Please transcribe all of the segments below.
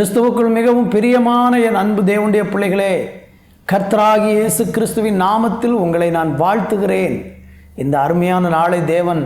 கிறிஸ்துவுக்குள் மிகவும் பிரியமான என் அன்பு தேவனுடைய பிள்ளைகளே கர்த்தராகி இயேசு கிறிஸ்துவின் நாமத்தில் உங்களை நான் வாழ்த்துகிறேன். இந்த அருமையான நாளை தேவன்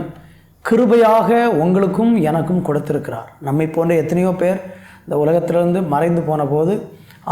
கிருபையாக உங்களுக்கும் எனக்கும் கொடுத்திருக்கிறார். நம்மை போன்ற எத்தனையோ பேர் இந்த உலகத்திலிருந்து மறைந்து போன போது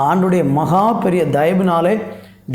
ஆண்டுடைய மகா பெரிய தயவினாலே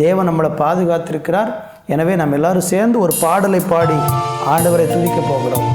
தேவன் நம்மளை பாதுகாத்திருக்கிறார். எனவே நம்ம எல்லாரும் சேர்ந்து ஒரு பாடலை பாடி ஆண்டவரை துதிக்கப் போகிறோம்.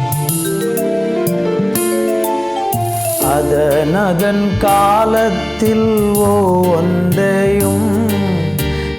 அதனதன் காலத்தில் ஒன்றையும்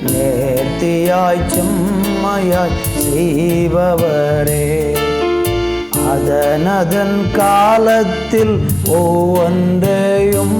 நேர்த்தியாய் செம்மையாய் செய்பவரே. அதனதன் காலத்தில் ஒவ்வொன்றையும்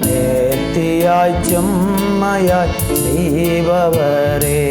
நேர்த்தியாய் செம்மையாய் செய்பவரே.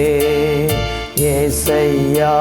ஏசையா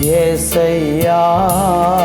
ஏசையா.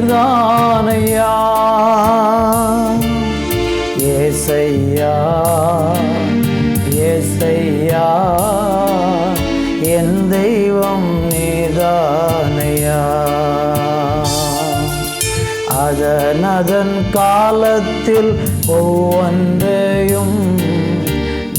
நீர்தானையா? ஏசையா ஏசையா என் தெய்வம் நீதானையா அதன் அதன் காலத்தில் ஒவ்வொன்றையும்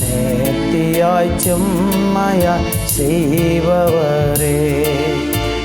நேர்த்தியாய் செம்மையாய் செய்பவரே.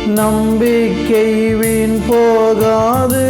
நம்பிக்கை வீண் போகாது.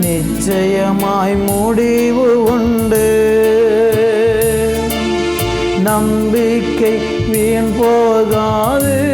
நிச்சயமாய் முடிவு உண்டு. நம்பிக்கை வீண் போகாது.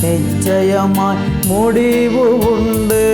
நிச்சயமாய் முடிவு உண்டு.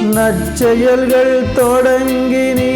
நற்செயல்கள் தொடங்கினி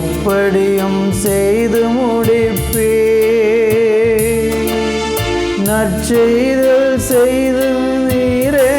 எப்படியும் செய்து முடிப்பே நற்செய்தல் செய்து நீரே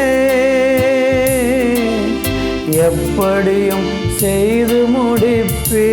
எப்படியும் செய்து முடிப்பே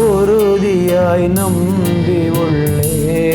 உறுதியாய் நம்பி உள்ளே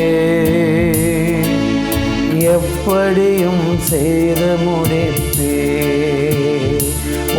எப்படியும் செய்து முடிப்பே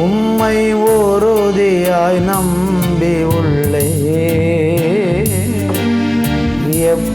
உம்மை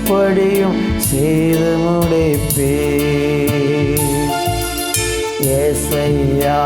எப்படியும் செய்து முடிப்பே ஏசையா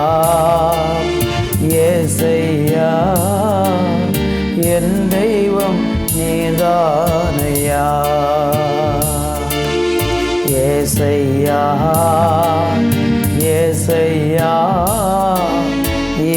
ஏசையா என் தெய்வம் நீதானையா. ஏசையா ஏசையா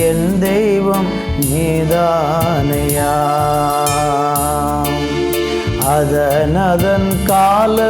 என் தெய்வம் நீதானையா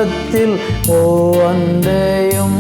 காலத்தில் ஒவ்வொன்றையும்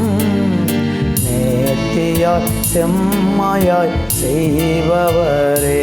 நேர்த்தியாய் செம்மையாய் செய்பவரே.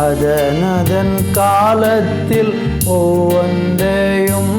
அதனதன் காலத்தில் ஒவ்வொன்றையும்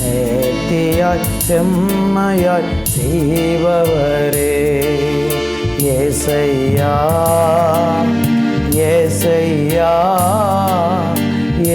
நேர்த்தியாய் செம்மையாய் செய்பவரே. ஏசையா ஏசையா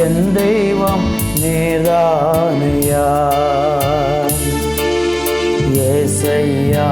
என் தெய்வம் நீதானையா ஏசையா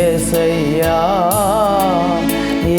ஏசையா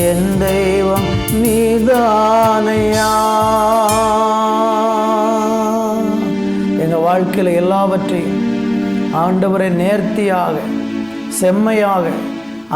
என் தெய்வம் நீதானையா எங்கள் வாழ்க்கையில் எல்லாவற்றையும் ஆண்டவரை நேர்த்தியாக செம்மையாக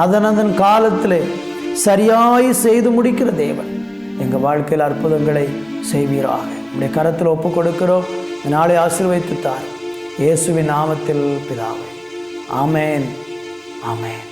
அதனதன் காலத்தில் சரியாய் செய்து முடிக்கிற தேவன். எங்கள் வாழ்க்கையில் அற்புதங்களை செய்வீராக. உடைய கரத்தில் ஒப்பு கொடுக்கிறோம் இந்த நாளை ஆசீர்வைத்து தார் இயேசுவின் நாமத்தில் பிதாவே. ஆமேன். ஆமேன்.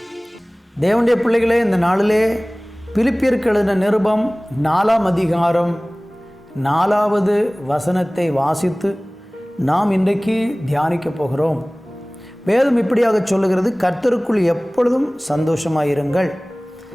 தேவனுடைய பிள்ளைகளே இந்த நாளிலே பிலிப்பியருக்கு எழுதின நிருபம் நாலாம் அதிகாரம் நாலாவது வசனத்தை வாசித்து நாம் இன்றைக்கு தியானிக்க போகிறோம். வேதம் இப்படியாக சொல்லுகிறது கர்த்தருக்குள் எப்பொழுதும் சந்தோஷமாக இருங்கள்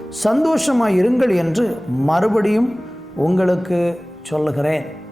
சந்தோஷமாக இருங்கள் என்று மறுபடியும் உங்களுக்கு சொல்லுகிறேன்.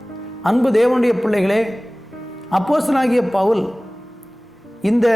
அன்பு தேவனுடைய பிள்ளைகளே அப்போசனாகிய பவுல் இந்த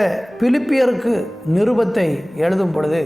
பிலிப்பியருக்கு நிருபத்தை எழுதும் பொழுது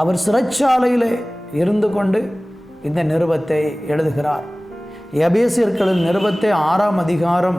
அவர் சிறைச்சாலையில் இருந்து கொண்டு இந்த நிருபத்தை எழுதுகிறார். எபேசியர்களின் நிருபத்தை ஆறாம் அதிகாரம்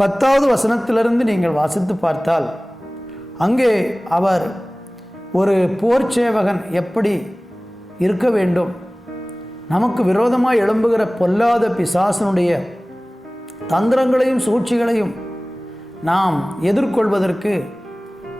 பத்தாவது வசனத்திலிருந்து நீங்கள் வாசித்து பார்த்தால் அங்கே அவர் ஒரு போர் சேவகன் எப்படி இருக்க வேண்டும்? நமக்கு விரோதமாக எழும்புகிற பொல்லாத பிசாசனுடைய தந்திரங்களையும் சூழ்ச்சிகளையும் நாம் எதிர்கொள்வதற்கு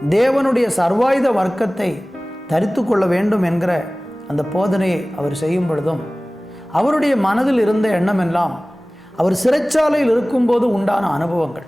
தேவனுடைய சர்வாயுத வர்க்கத்தை தரித்து கொள்ள வேண்டும் என்கிற அந்த போதனையை அவர் செய்யும் பொழுதும் அவருடைய மனதில் இருந்த எண்ணமெல்லாம் அவர் சிறைச்சாலையில் இருக்கும்போது உண்டான அனுபவங்கள்.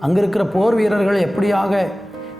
அங்கே இருக்கிற போர் வீரர்கள் எப்படியாக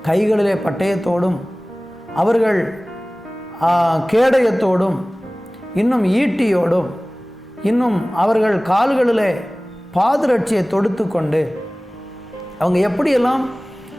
கைகளிலே பட்டயத்தோடும் அவர்கள் கேடயத்தோடும் இன்னும் ஈட்டியோடும் இன்னும் அவர்கள் கால்களிலே பாதரட்சியை தொடுத்து கொண்டு அவங்க எப்படியெல்லாம்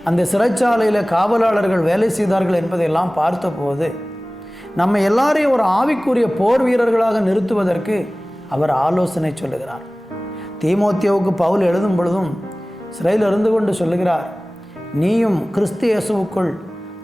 அந்த சிறைச்சாலையில் காவலாளர்கள் வேலை செய்தார்கள் என்பதையெல்லாம் பார்த்தபோது நம்ம எல்லாரையும் ஒரு ஆவிக்குரிய போர் வீரர்களாக நிறுத்துவதற்கு அவர் ஆலோசனை சொல்லுகிறார். தீமோத்தியோவுக்கு பவுல் எழுதும் பொழுதும் சிறையில் இருந்து கொண்டு சொல்லுகிறார் நீயும் கிறிஸ்து இயேசுவுக்குள்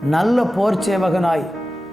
நல்ல போர் சேவகனாய்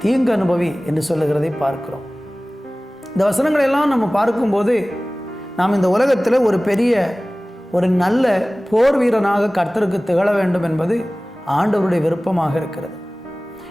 தீங்கு அனுபவி என்று சொல்லுகிறதை பார்க்கிறோம். இந்த வசனங்களை எல்லாம் நம்ம பார்க்கும்போது நாம் இந்த உலகத்தில் ஒரு பெரிய ஒரு நல்ல போர் வீரனாக கர்த்தருக்கு திகழ வேண்டும் என்பது ஆண்டவருடைய விருப்பமாக இருக்கிறது.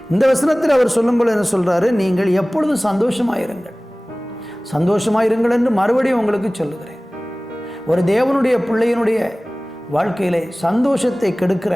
இந்த வசனத்தில் அவர் சொல்லும்போது என்ன சொல்கிறாரு நீங்கள் எப்பொழுதும் சந்தோஷமாயிருங்கள். சந்தோஷமாயிருங்கள் என்று மறுபடியும் உங்களுக்கு சொல்லுகிறேன். ஒரு தேவனுடைய பிள்ளையினுடைய வாழ்க்கையிலே சந்தோஷத்தை கெடுக்கிற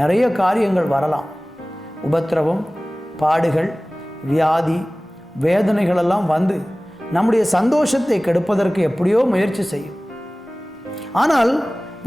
நிறைய காரியங்கள் வரலாம். உபத்திரவம் பாடுகள் வியாதி வேதனைகளெல்லாம் வந்து நம்முடைய சந்தோஷத்தை கெடுப்பதற்கு எப்படியோ முயற்சி செய்யும். ஆனால்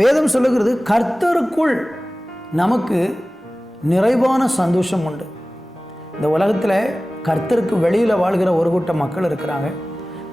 வேதம் சொல்லுகிறது கர்த்தருக்குள் நமக்கு நிறைவான சந்தோஷம் உண்டு. இந்த உலகத்தில் கர்த்தருக்கு வெளியில் வாழ்கிற ஒரு கூட்டம் மக்கள் இருக்கிறாங்க.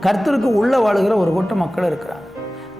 கர்த்தருக்கு உள்ள வாழ்கிற ஒரு கூட்டம் மக்கள் இருக்கிறாங்க.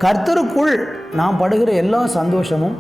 கர்த்தருக்குள் நாம் படுகிற எல்லா சந்தோஷமும்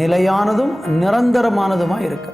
நிலையானதும் நிரந்தரமானதுமாக இருக்கு.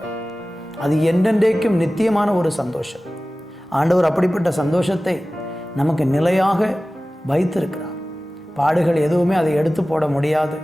அது என்றென்றைக்கும் நித்தியமான ஒரு சந்தோஷம். ஆண்டவர் அப்படிப்பட்ட சந்தோஷத்தை நமக்கு நிலையாக வைத்திருக்கிறார். பாடுகள் எதுவுமே அதை எடுத்து போட முடியாது.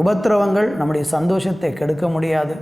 உபத்திரவங்கள் நம்முடைய சந்தோஷத்தை கெடுக்க முடியாது.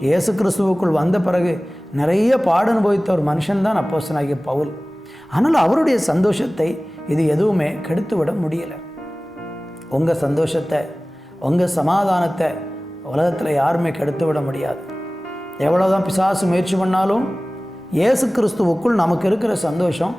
இயேசு கிறிஸ்துவுக்குள் வந்த பிறகு நிறைய பாடு அனுபவித்த ஒரு மனுஷன்தான் அப்போசனாகிய பவுல். ஆனால் அவருடைய சந்தோஷத்தை இது எதுவுமே கெடுத்து விட முடியலை. உங்கள் சந்தோஷத்தை உங்கள் சமாதானத்தை உலகத்தில் யாருமே கெடுத்து விட முடியாது. எவ்வளோதான் பிசாசு முயற்சி பண்ணாலும் இயேசு கிறிஸ்துவுக்குள் நமக்கு இருக்கிற சந்தோஷம்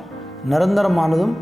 நிரந்தரமானதும்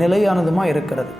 நிலையானதுமாக இருக்கிறது.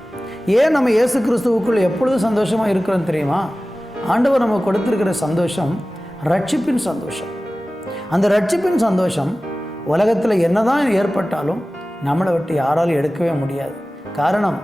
ஏன் நம்ம இயேசு கிறிஸ்துவுக்குள் எப்பொழுதும் சந்தோஷமாக இருக்கிறோம் தெரியுமா? ஆண்டவர் நமக்கு கொடுத்துருக்கிற சந்தோஷம் ரட்சிப்பின் சந்தோஷம். அந்த ரட்சிப்பின் சந்தோஷம் உலகத்தில் என்னதான் ஏற்பட்டாலும் நம்மளை விட்டு யாராலும் எடுக்கவே முடியாது. காரணம்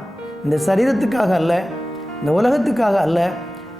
இந்த சரீரத்துக்காக அல்ல இந்த உலகத்துக்காக அல்ல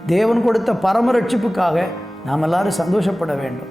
தேவன் கொடுத்த பரம ரட்சிப்புக்காக நாம் எல்லாரும் சந்தோஷப்பட வேண்டும்.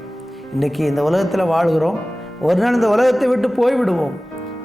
இன்றைக்கி இந்த உலகத்தில் வாழ்கிறோம். ஒரு நாள் இந்த உலகத்தை விட்டு போய்விடுவோம்.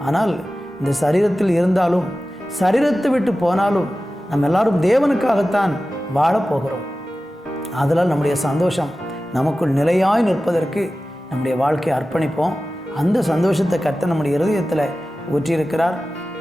ஆனால் இந்த சரீரத்தில் இருந்தாலும் சரீரத்தை விட்டு போனாலும் நம்ம எல்லாரும் தேவனுக்காகத்தான் வாழப் போகிறோம். அதனால் நம்முடைய சந்தோஷம் நமக்குள் நிலையாய் நிற்பதற்கு நம்முடைய வாழ்க்கையை அர்ப்பணிப்போம். அந்த சந்தோஷத்தை கர்த்தர் நம்முடைய இருதயத்தில் ஊற்றியிருக்கிறார்.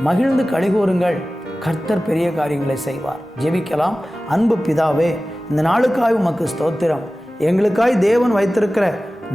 மகிழ்ந்து கழிகூறுங்கள் கர்த்தர் பெரிய காரியங்களை செய்வார். ஜெபிக்கலாம். அன்பு பிதாவே இந்த நாளுக்காய் உமக்கு ஸ்தோத்திரம். எங்களுக்காய் தேவன் வைத்திருக்கிற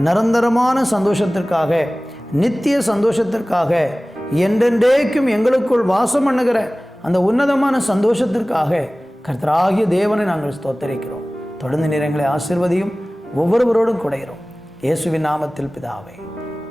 நிரந்தரமான சந்தோஷத்திற்காக நித்திய சந்தோஷத்திற்காக என்றென்றேக்கும் எங்களுக்குள் வாசம் பண்ணுகிற அந்த உன்னதமான சந்தோஷத்திற்காக கர்த்தராகிய தேவனை நாங்கள் ஸ்தோத்தரிக்கிறோம். தொடர்ந்து நிறங்களை ஆசிர்வதியும் ஒவ்வொருவரோடும் குடைகிறோம் இயேசுவின் நாமத்தில் பிதாவே.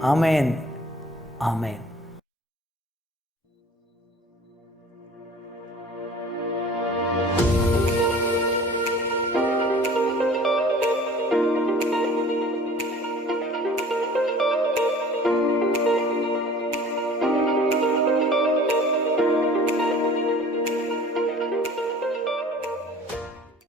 ஆமேன். ஆமேன்.